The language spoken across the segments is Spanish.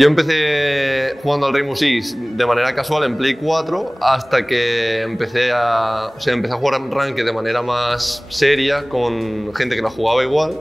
Yo empecé jugando al Rainbow Six de manera casual en Play 4 hasta que empecé a, o sea, empecé a jugar Ranked de manera más seria con gente que la jugaba igual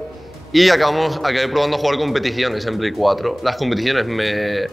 y acabamos, acabé probando a jugar competiciones en Play 4. Las competiciones me,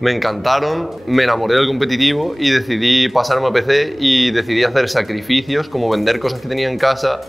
me encantaron, me enamoré del competitivo y decidí pasarme a PC y decidí hacer sacrificios como vender cosas que tenía en casa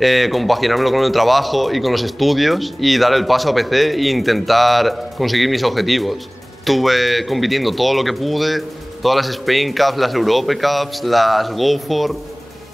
eh, compaginármelo con el trabajo y con los estudios y dar el paso a PC e intentar conseguir mis objetivos. Estuve compitiendo todo lo que pude, todas las Spain Cups, las Europe Cups, las GoFor,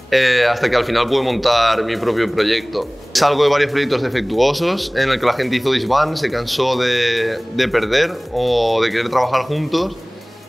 eh, hasta que al final pude montar mi propio proyecto. Salgo de varios proyectos defectuosos en el que la gente hizo disband, se cansó de, de perder o de querer trabajar juntos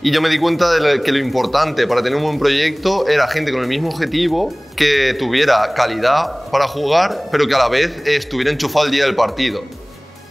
y yo me di cuenta de que lo importante para tener un buen proyecto era gente con el mismo objetivo, que tuviera calidad para jugar, pero que a la vez estuviera enchufado el día del partido.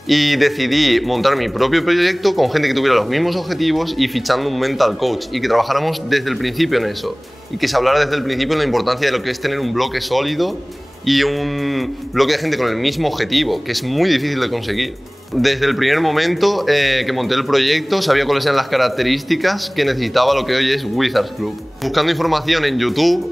Y decidí montar mi propio proyecto con gente que tuviera los mismos objetivos y fichando un mental coach y que trabajáramos desde el principio en eso. Y que se hablara desde el principio en la importancia de lo que es tener un bloque sólido y un bloque de gente con el mismo objetivo, que es muy difícil de conseguir. Desde el primer momento eh, que monté el proyecto sabía cuáles eran las características que necesitaba lo que hoy es Wizards Club. Buscando información en YouTube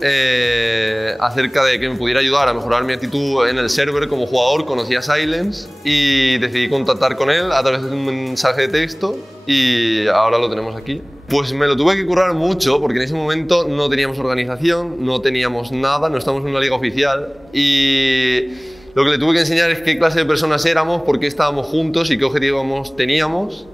eh, acerca de que me pudiera ayudar a mejorar mi actitud en el server como jugador, conocí a Silence y decidí contactar con él a través de un mensaje de texto y ahora lo tenemos aquí. Pues me lo tuve que currar mucho porque en ese momento no teníamos organización, no teníamos nada, no estamos en una liga oficial y lo que le tuve que enseñar es qué clase de personas éramos, por qué estábamos juntos y qué objetivos teníamos.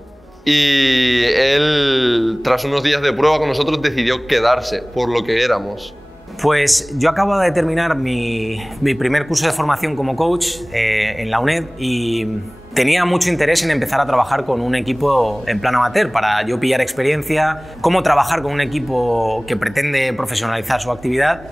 Y él, tras unos días de prueba con nosotros, decidió quedarse por lo que éramos. Pues yo acabo de terminar mi, primer curso de formación como coach eh, en la UNED y tenía mucho interés en empezar a trabajar con un equipo en plan amateur para yo pillar experiencia, cómo trabajar con un equipo que pretende profesionalizar su actividad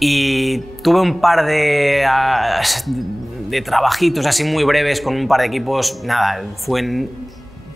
y tuve un par de, ah, de trabajitos así muy breves con un par de equipos. Nada, fue,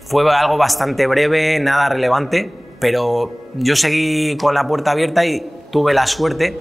fue algo bastante breve, nada relevante, pero yo seguí con la puerta abierta y tuve la suerte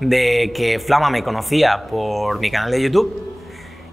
de que Flama me conocía por mi canal de YouTube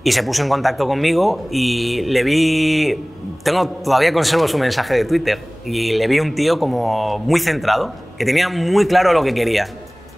y se puso en contacto conmigo y le vi, tengo todavía conservo su mensaje de Twitter y le vi un tío como muy centrado, que tenía muy claro lo que quería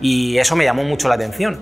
y eso me llamó mucho la atención.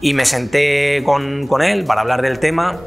Y me senté con, con él para hablar del tema.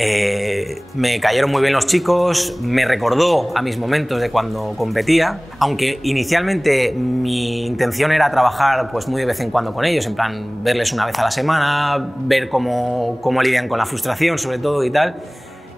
Eh, me cayeron muy bien los chicos, me recordó a mis momentos de cuando competía, aunque inicialmente mi intención era trabajar pues muy de vez en cuando con ellos, en plan verles una vez a la semana, ver cómo, cómo lidian con la frustración sobre todo y tal,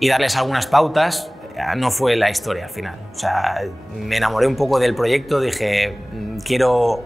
y darles algunas pautas, no fue la historia al final. O sea, me enamoré un poco del proyecto, dije, mm, quiero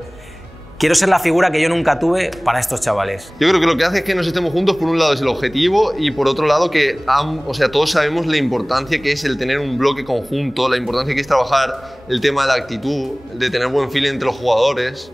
quiero ser la figura que yo nunca tuve para estos chavales. Yo creo que lo que hace es que nos estemos juntos, por un lado es el objetivo y por otro lado que o sea, todos sabemos la importancia que es el tener un bloque conjunto, la importancia que es trabajar el tema de la actitud, de tener buen feeling entre los jugadores.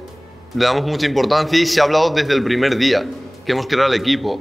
Le damos mucha importancia y se ha hablado desde el primer día que hemos creado el equipo.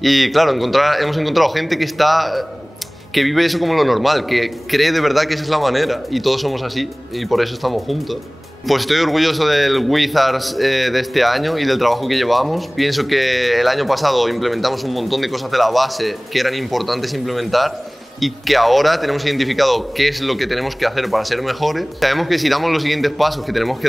Y claro, encontrar, hemos encontrado gente que está que vive eso como lo normal, que cree de verdad que esa es la manera y todos somos así y por eso estamos juntos. Pues estoy orgulloso del Wizards eh, de este año y del trabajo que llevamos. Pienso que el año pasado implementamos un montón de cosas de la base que eran importantes implementar y que ahora tenemos identificado qué es lo que tenemos que hacer para ser mejores. Sabemos que si damos los siguientes pasos que tenemos que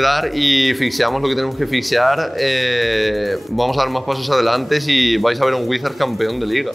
dar y fixeamos lo que tenemos que fixear, eh, vamos a dar más pasos adelante y vais a ver un Wizards campeón de liga.